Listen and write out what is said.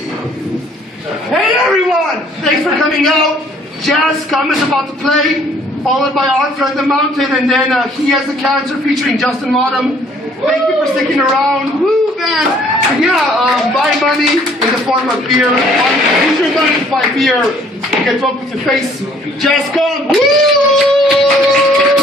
Hey everyone! Thanks for coming out. Jazz Scumm is about to play, followed by Art Friend the Mountain, and then uh, He Has the Cancer featuring Justin Lottom. Thank you for sticking around. Woo, man! So yeah, um, buy money in the form of beer. Use your money to buy beer. Get drunk with your face. Jazz Scumm! Woo!